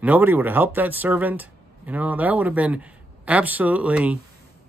Nobody would have helped that servant. You know, that would have been absolutely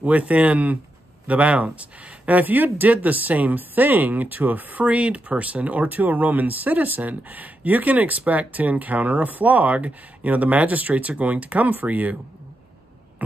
within the bounds. Now, if you did the same thing to a freed person or to a Roman citizen, you can expect to encounter a flog. You know, the magistrates are going to come for you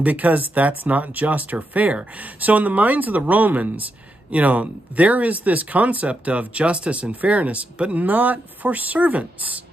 because that's not just or fair. So, in the minds of the Romans, you know, there is this concept of justice and fairness, but not for servants.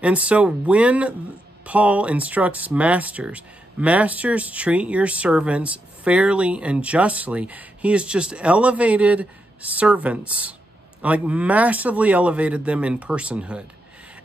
And so when Paul instructs masters, masters treat your servants fairly and justly. He has just elevated servants, like massively elevated them in personhood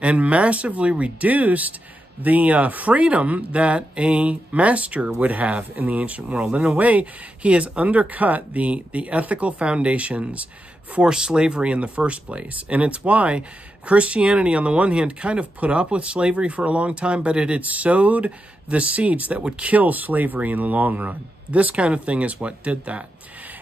and massively reduced the uh, freedom that a master would have in the ancient world. In a way, he has undercut the, the ethical foundations for slavery in the first place. And it's why Christianity, on the one hand, kind of put up with slavery for a long time, but it had sowed the seeds that would kill slavery in the long run. This kind of thing is what did that.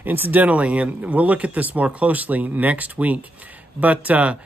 Incidentally, and we'll look at this more closely next week, but uh,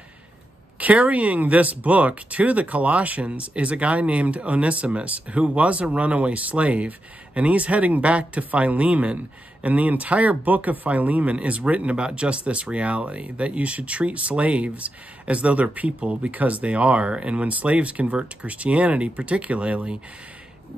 Carrying this book to the Colossians is a guy named Onesimus, who was a runaway slave, and he's heading back to Philemon. And the entire book of Philemon is written about just this reality that you should treat slaves as though they're people because they are. And when slaves convert to Christianity, particularly,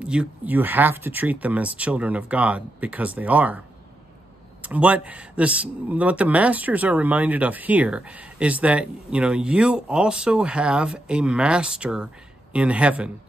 you, you have to treat them as children of God because they are what this what the masters are reminded of here is that you know you also have a master in heaven.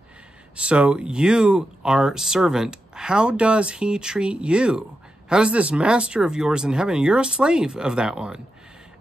So you are servant. How does he treat you? How does this master of yours in heaven you're a slave of that one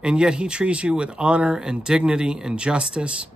and yet he treats you with honor and dignity and justice.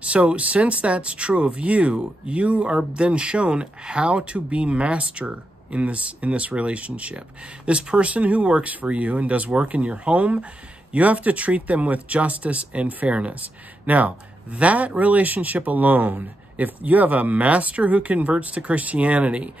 So since that's true of you you are then shown how to be master in this in this relationship. This person who works for you and does work in your home, you have to treat them with justice and fairness. Now, that relationship alone, if you have a master who converts to Christianity,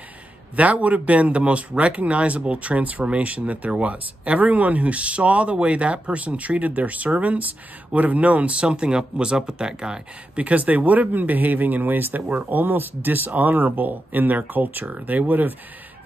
that would have been the most recognizable transformation that there was. Everyone who saw the way that person treated their servants would have known something up was up with that guy because they would have been behaving in ways that were almost dishonorable in their culture. They would have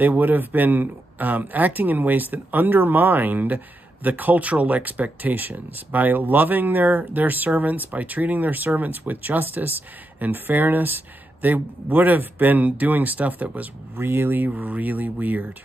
they would have been um, acting in ways that undermined the cultural expectations by loving their, their servants, by treating their servants with justice and fairness. They would have been doing stuff that was really, really weird.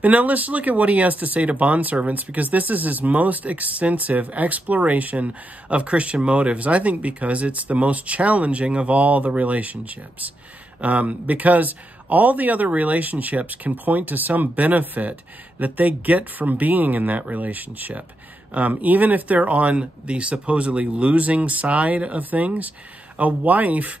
But now let's look at what he has to say to bondservants because this is his most extensive exploration of Christian motives. I think because it's the most challenging of all the relationships. Um, because all the other relationships can point to some benefit that they get from being in that relationship. Um, even if they're on the supposedly losing side of things, a wife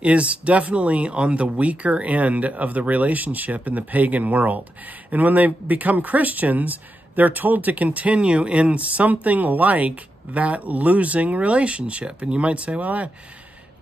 is definitely on the weaker end of the relationship in the pagan world. And when they become Christians, they're told to continue in something like that losing relationship. And you might say, well, I,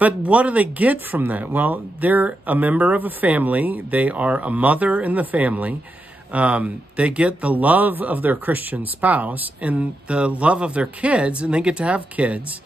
but what do they get from that? Well, they're a member of a family. They are a mother in the family. Um, they get the love of their Christian spouse and the love of their kids, and they get to have kids.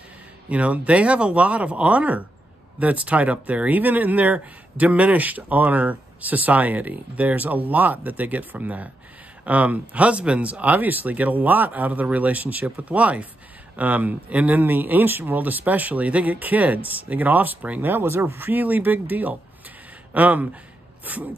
You know, they have a lot of honor that's tied up there, even in their diminished honor society. There's a lot that they get from that. Um, husbands obviously get a lot out of the relationship with wife. Um, and in the ancient world, especially, they get kids, they get offspring. That was a really big deal. Um,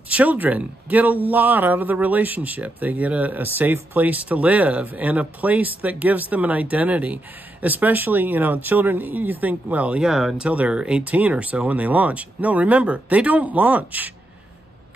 children get a lot out of the relationship. They get a, a, safe place to live and a place that gives them an identity. Especially, you know, children, you think, well, yeah, until they're 18 or so when they launch. No, remember, they don't launch.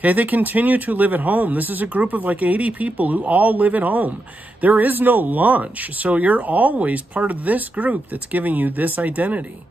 Okay, they continue to live at home. This is a group of like 80 people who all live at home. There is no launch, so you're always part of this group that's giving you this identity.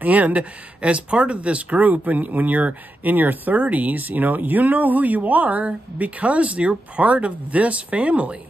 And as part of this group, and when you're in your 30s, you know, you know who you are because you're part of this family.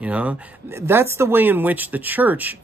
You know, that's the way in which the church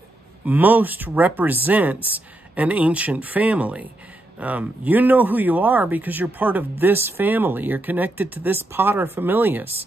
most represents an ancient family. Um, you know who you are because you're part of this family. You're connected to this pater familias.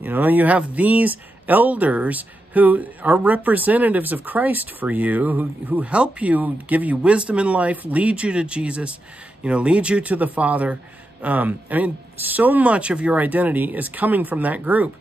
You know, you have these elders who are representatives of Christ for you, who, who help you, give you wisdom in life, lead you to Jesus, you know, lead you to the Father. Um, I mean, so much of your identity is coming from that group.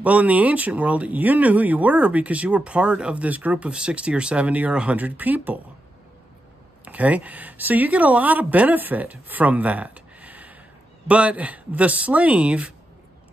Well, in the ancient world, you knew who you were because you were part of this group of 60 or 70 or 100 people. Okay, so you get a lot of benefit from that. But the slave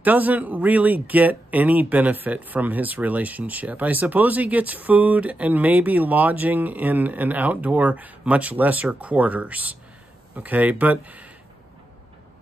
doesn't really get any benefit from his relationship. I suppose he gets food and maybe lodging in an outdoor, much lesser quarters. Okay, but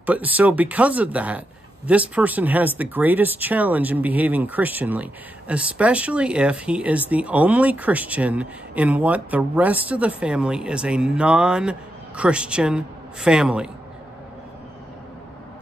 but so because of that, this person has the greatest challenge in behaving Christianly, especially if he is the only Christian in what the rest of the family is a non Christian family.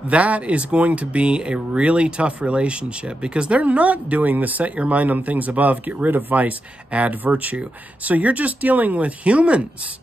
That is going to be a really tough relationship because they're not doing the set your mind on things above, get rid of vice, add virtue. So you're just dealing with humans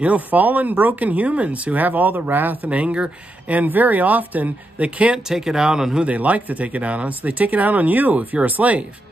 you know, fallen, broken humans who have all the wrath and anger. And very often they can't take it out on who they like to take it out on. So they take it out on you if you're a slave.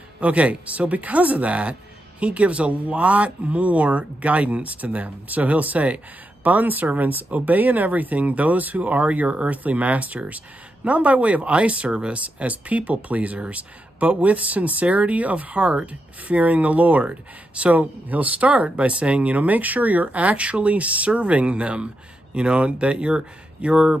Okay, so because of that, he gives a lot more guidance to them. So he'll say, Bondservants, obey in everything those who are your earthly masters, not by way of eye service as people pleasers, but with sincerity of heart, fearing the Lord. So he'll start by saying, you know, make sure you're actually serving them, you know, that you're you're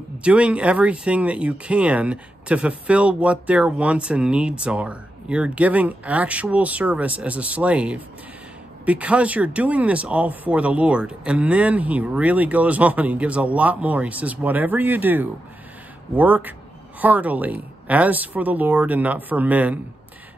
doing everything that you can to fulfill what their wants and needs are. You're giving actual service as a slave because you're doing this all for the Lord. And then he really goes on, he gives a lot more. He says, whatever you do, work heartily as for the Lord and not for men,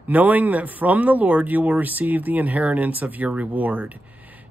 knowing that from the Lord you will receive the inheritance of your reward.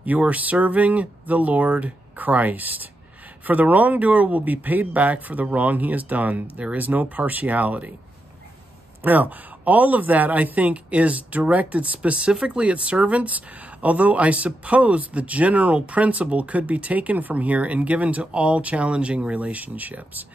You are serving the Lord Christ. For the wrongdoer will be paid back for the wrong he has done. There is no partiality. Now, all of that, I think, is directed specifically at servants, although I suppose the general principle could be taken from here and given to all challenging relationships.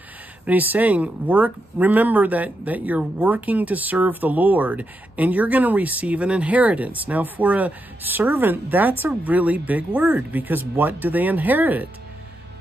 And he's saying, work, remember that, that you're working to serve the Lord and you're going to receive an inheritance. Now, for a servant, that's a really big word because what do they inherit?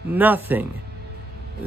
Nothing.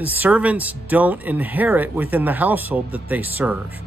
Servants don't inherit within the household that they serve.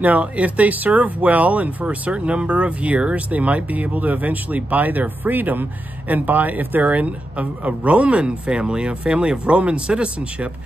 Now, if they serve well and for a certain number of years, they might be able to eventually buy their freedom and buy, if they're in a, a Roman family, a family of Roman citizenship,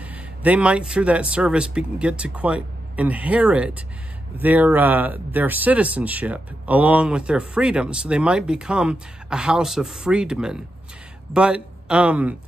they might through that service be, get to quite inherit their uh, their citizenship along with their freedom. So they might become a house of freedmen, but um,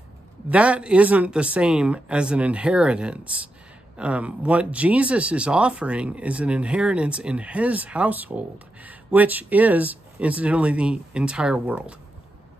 that isn't the same as an inheritance. Um, what Jesus is offering is an inheritance in His household, which is incidentally the entire world.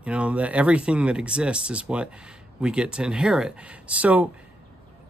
You know, that everything that exists is what we get to inherit. So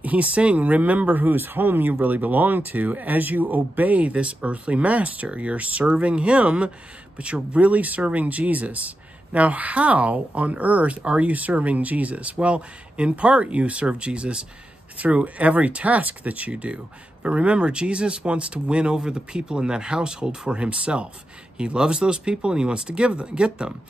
he's saying, remember whose home you really belong to as you obey this earthly master. You're serving him, but you're really serving Jesus. Now, how on earth are you serving Jesus? Well, in part, you serve Jesus through every task that you do. But remember, Jesus wants to win over the people in that household for himself. He loves those people and he wants to give them, get them.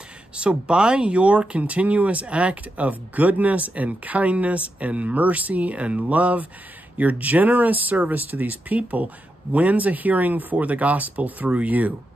So by your continuous act of goodness and kindness and mercy and love, your generous service to these people wins a hearing for the gospel through you.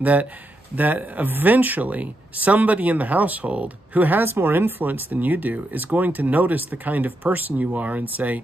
That that eventually somebody in the household who has more influence than you do is going to notice the kind of person you are and say,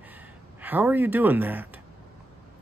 How are you doing that?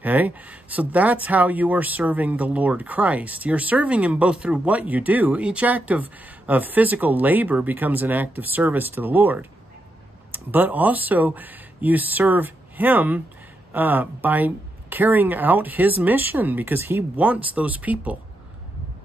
Okay? So that's how you are serving the Lord Christ. You're serving Him both through what you do. Each act of, of physical labor becomes an act of service to the Lord. But also, you serve Him uh, by carrying out His mission because He wants those people.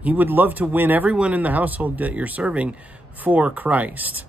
He would love to win everyone in the household that you're serving for Christ.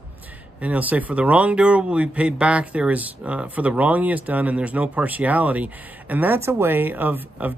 And he'll say, For the wrongdoer will be paid back. There is uh, for the wrong he has done, and there's no partiality. And that's a way of, of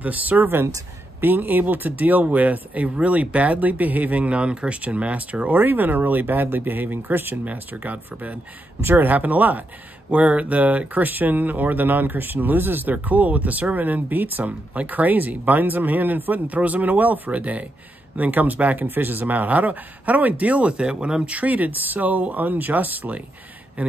the servant being able to deal with a really badly behaving non Christian master, or even a really badly behaving Christian master, God forbid. I'm sure it happened a lot, where the Christian or the non Christian loses their cool with the servant and beats them like crazy, binds them hand and foot, and throws them in a well for a day and then comes back and fishes them out. How do, how do I deal with it when I'm treated so unjustly? And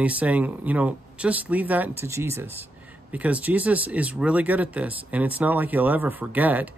he's saying, you know, just leave that to Jesus because Jesus is really good at this and it's not like he'll ever forget.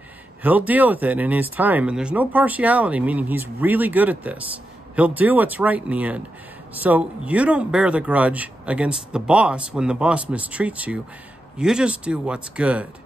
He'll deal with it in his time and there's no partiality, meaning he's really good at this. He'll do what's right in the end. So you don't bear the grudge against the boss when the boss mistreats you. You just do what's good.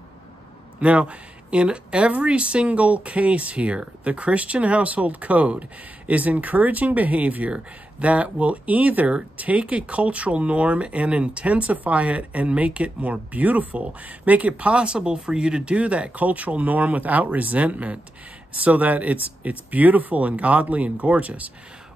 Now, in every single case here, the Christian household code is encouraging behavior that will either take a cultural norm and intensify it and make it more beautiful, make it possible for you to do that cultural norm without resentment so that it's it's beautiful and godly and gorgeous.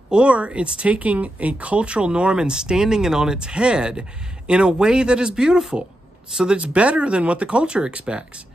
Or it's taking a cultural norm and standing it on its head in a way that is beautiful so that it's better than what the culture expects.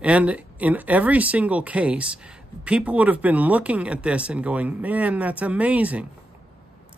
And in every single case, people would have been looking at this and going, man, that's amazing.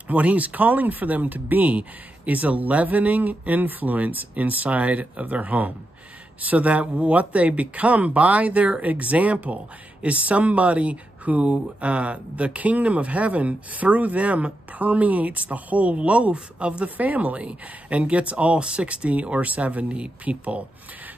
What he's calling for them to be is a leavening influence inside of their home. So that what they become by their example is somebody who uh, the kingdom of heaven through them permeates the whole loaf of the family and gets all 60 or 70 people.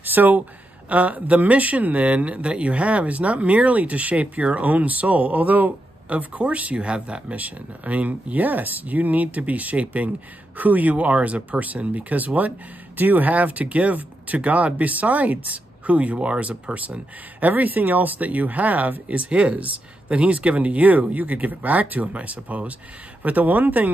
So uh, the mission then that you have is not merely to shape your own soul, although of course you have that mission. I mean, yes, you need to be shaping who you are as a person because what do you have to give to God besides who you are as a person? Everything else that you have is His, that He's given to you. You could give it back to Him, I suppose. But the one thing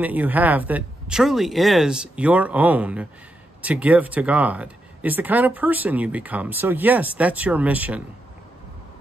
that you have that truly is your own to give to God is the kind of person you become. So, yes, that's your mission.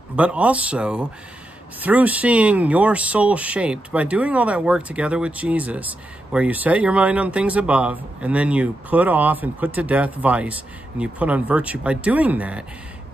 But also, through seeing your soul shaped by doing all that work together with Jesus, where you set your mind on things above and then you put off and put to death vice and you put on virtue, by doing that,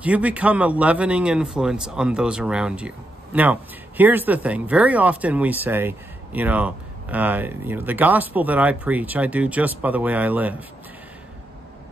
you become a leavening influence on those around you. Now, here's the thing very often we say, you know, uh, you know, the gospel that I preach, I do just by the way I live.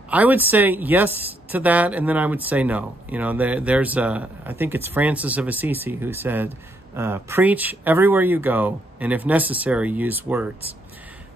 I would say yes to that, and then I would say no. You know, there, there's a, I think it's Francis of Assisi who said, uh, preach everywhere you go, and if necessary, use words.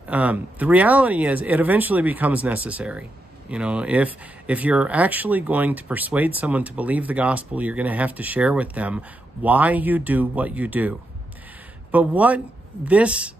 Um, the reality is, it eventually becomes necessary. You know, if if you're actually going to persuade someone to believe the gospel, you're going to have to share with them why you do what you do. But what this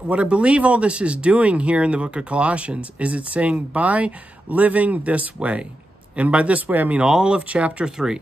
what I believe all this is doing here in the book of Colossians is it's saying by living this way, and by this way I mean all of chapter 3,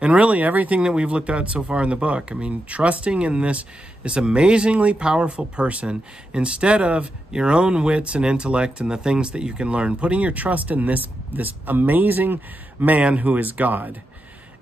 and really everything that we've looked at so far in the book. I mean, trusting in this this amazingly powerful person instead of your own wits and intellect and the things that you can learn, putting your trust in this this amazing man who is God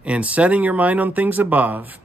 and setting your mind on things above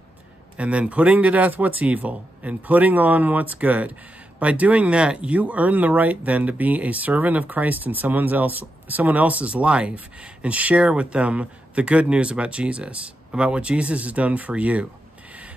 and then putting to death what's evil and putting on what's good by doing that, you earn the right then to be a servant of Christ in someone else someone else's life and share with them the good news about Jesus, about what Jesus has done for you.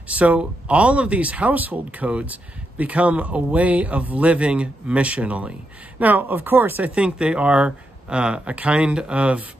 So all of these household codes become a way of living missionally. Now, of course, I think they are uh, a kind of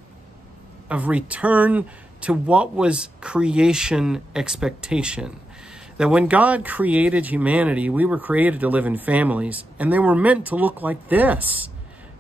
of return to what was creation expectation that when God created humanity, we were created to live in families, and they were meant to look like this,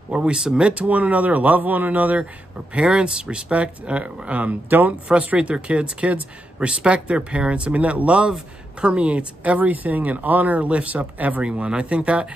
where we submit to one another, love one another, or parents respect, uh, um, don't frustrate their kids, kids respect their parents. I mean, that love permeates everything, and honor lifts up everyone. I think that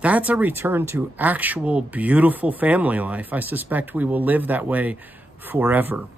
that's a return to actual beautiful family life. I suspect we will live that way forever.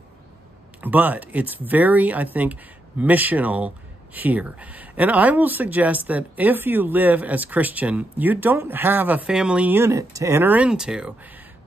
But it's very, I think, missional here. And I will suggest that if you live as Christian, you don't have a family unit to enter into,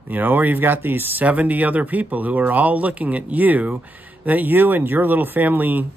you know, or you've got these 70 other people who are all looking at you, that you and your little family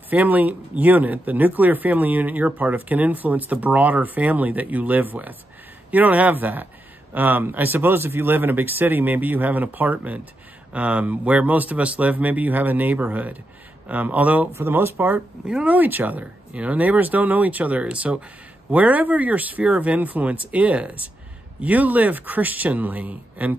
family unit, the nuclear family unit you're part of, can influence the broader family that you live with. You don't have that. Um, I suppose if you live in a big city, maybe you have an apartment. Um, where most of us live, maybe you have a neighborhood. Um, although for the most part, we don't know each other. You know, neighbors don't know each other. So wherever your sphere of influence is, you live Christianly, and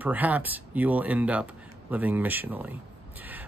perhaps you will end up living missionally.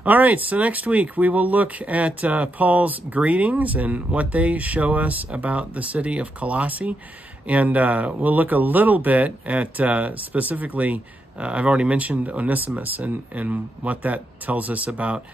All right, so next week we will look at uh, Paul's greetings and what they show us about the city of Colossae. And uh, we'll look a little bit at uh, specifically, uh, I've already mentioned Onesimus and, and what that tells us about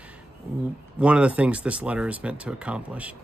one of the things this letter is meant to accomplish.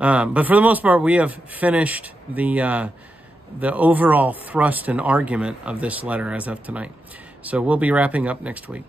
Um, but for the most part, we have finished the uh, the overall thrust and argument of this letter as of tonight. So we'll be wrapping up next week.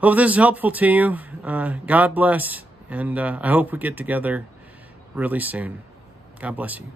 Hope this is helpful to you. Uh, God bless, And uh, I hope we get together really soon. God bless you.